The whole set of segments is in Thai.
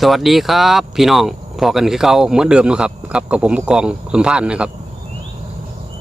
สวัสดีครับพี่น้องพอกันคือเก่าเหมือนเดิมนะครับครับกับผมผู้กองสมพานนะครับ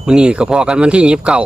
วันนี้ก็พอกันวันที่ยี่สิบเก้า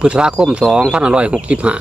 พฤษภาคมสองพันร้อยหกสิบห้า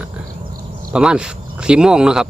ประมาณสี่โมงนะครับ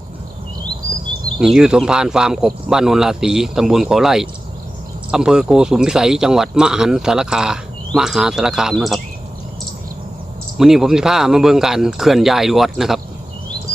นี่อยืดสมพานฟาร์มกบบ้านโนนราศีตำบลขอไร่อำเภอโกสุมพิสัยจังหวัดมหันสารคามหาสารคามนะครับวันนี้ผมสิพามาเบิ่งการเคลื่อนย้ายรวดนะครับ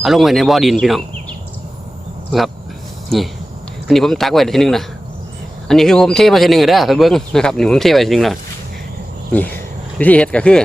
เอาลงไว้ในบ่อดินพี่น้องนะครับนี่ อันนี้ผมตักไว้ทีหนึงนะอันนี้คือผมเทมาทีหนึงเด้อไปเบิ้งนะครับนี่ผมเทไว้ทีหนึงแล้วนี่วิธีเฮ็ดก็คือ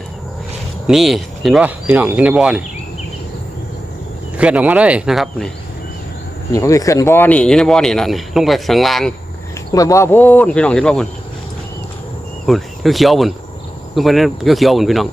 นี่เห็นป่พี่น้องที่ในบ่อนี่เคลื่อนออกมาเลยนะครับนี่นี่ผมจะเคลื่อนบ่อนี่อยู่ในบ่อนี่แหละนี่ลงไปสังลางลงไปบ่อพูนพี่น้องเห็นป่พุ่นพุ่นเขียวพุ่นลงไปนั่นเขียวพุ่นพี่น้อง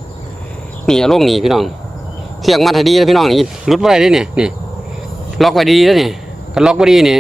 นี่ลงนี่พี่น้องเสียงมัดให้ดีนะพี่น้องนี่รุดไว้ได้เนี่ยนี่ล็อกไว้ดีแล้วนี่กันล็อกไว้ดีนี่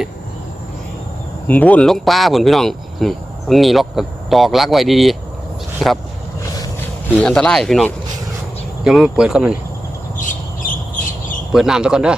บุ่นลงปลาผุนพี่น้องนี่มันนี่ล็อกตอกลักไว้ดีๆนะครับนี่อันตรายพี่น้องเดี๋ยวมันเปิดก่อนมันเปิดน้ำซะก่อนเด้อ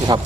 นะครับ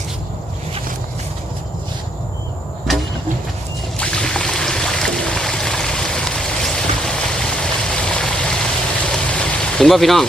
เห็นว่าพี่น้อง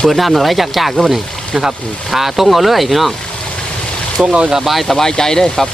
เปิดน้ำหนึ่งไหลจากๆก็ไปนี่นะครับทาต้งเอาเลยพี่น้องต้งเอาสบายสบายใจเด้ครับ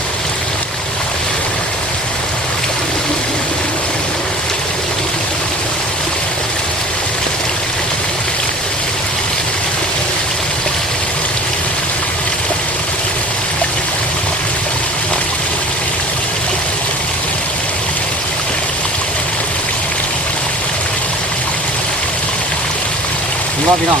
ผมว่าพี่น้อง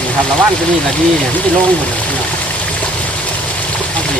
นี่ครับระว่างตัวนี้ละดีเนี่ยมันจะลงหมดเลยพี่น้องเอาไป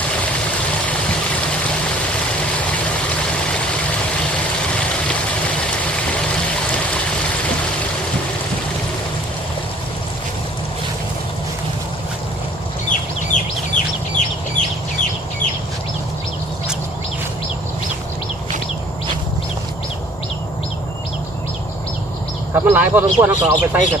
ครับมันหลายพอสมควรเราก็เอาไปใส่กับ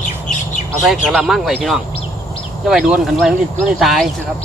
เอาใส่กระมังไว้พี่น้องจะไว้ดวนกันไว้มันจะมันจะตายนะครับ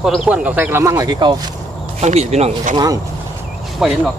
พอสมควรกับใส่กระมังไว้ที่เก่าทั้งบีพี่น้องกระมังไม่เห็นหรอก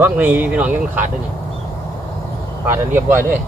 นะครับแต่ว่านี่พี่น้องยังขาดด้วยนี่ขาดเรียบร้อยด้วย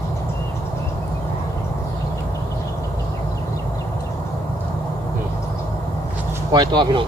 ปล่อยตัวพี่น้อง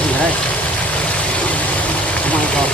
นี่เลยเอา มาก่อน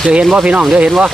เดี๋ยวเห็นว่าพี่น้องเดี๋ยวเห็นว่า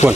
ควร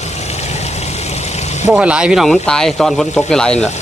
บ่ค่อยหลายพี่น้องมันตายตอนฝนตกหลายนี่แหละ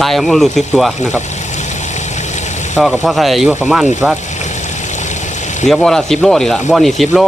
ตายมันรู้สึกตัวนะครับก็กับพ่อใส่อยู่ประมาณสักเหลือบ่อละสิบโลนี่ละบ่อนี่สิบโล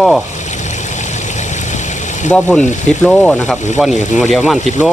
บ่อพุ่นสิบโลนะครับบ่อนี่เดียวประมาณสิบโล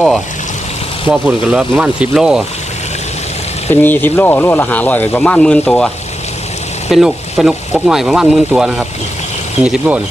บ่อพุ่นก็เหลือประมาณสิบโล เป็นยี่สิบโลโลละหาร้อยประมาณหมื่นตัว เป็นลูกเป็นลูกกบหน่อยประมาณหมื่นตัวนะครับยี่สิบโลน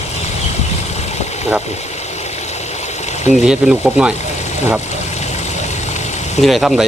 ะครับอันนี้เฮ็ดเป็นลูกกบหน่อยนะครับที่ไรทำไร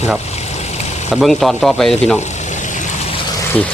นะครับแต่เบื้องตอนต่อไปเลยพี่น้องนี่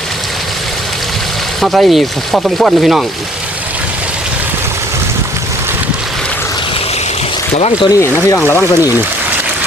ข้าวไทยนี่พอสมควรนะพี่น้องระวังตัวนี้นะพี่น้องระวังตัวนี้นี่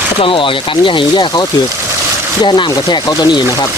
ถ้าต้องออกจากกันอย่าให้แย่เขาถือแย่น้ำกระแทกเขาตัวนี้นะครับ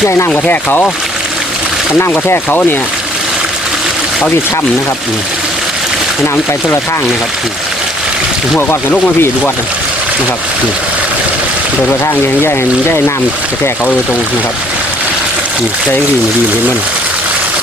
ใหญ่น้ำกระแทกเขาถ้าน้ำกระแทกเขาเนี่ยเขาที่ช้ำนะครับน้ำไปคนละทางนะครับหัวก้อนกับลูกมาพี่ดูก่อน นะครับอืมโดยคนละทางยังแย่แย่น้ำกระแทกเขาโดยตรงนะครับอืมใจยังดีดีเห็นมัน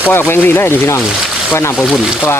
ปล่อยออกไปยังดีเลยนี่พี่น้องปล่อยน้ำไปหุ่นต่ว่า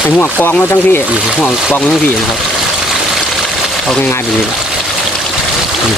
ให้หัวกองมาทั้งพี่หัวกองทั้งพี่นะครับเอาง่ายๆแบบนี้แหละอืม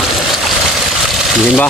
เห็นปะ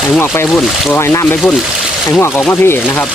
ให้หัวไปพุ่นตัวให้น้ำไปพุ่นให้หัวออกมาพี่นะครับ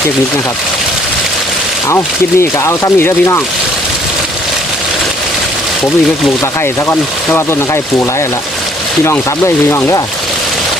เทคนิคนะครับ เอาคลิปนี้ก็เอาทำนี่เด้อพี่น้อง ผมนี่ก็ปลูกตะไคร้ซะก่อนถ้าว่าต้นตะไคร้ปลูกไรละพี่น้องซับเลยพี่น้องเด้อ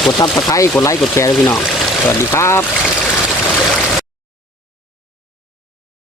กดซับตะไคร้กดไลค์กดแชร์เลยพี่น้องสวัสดีครับ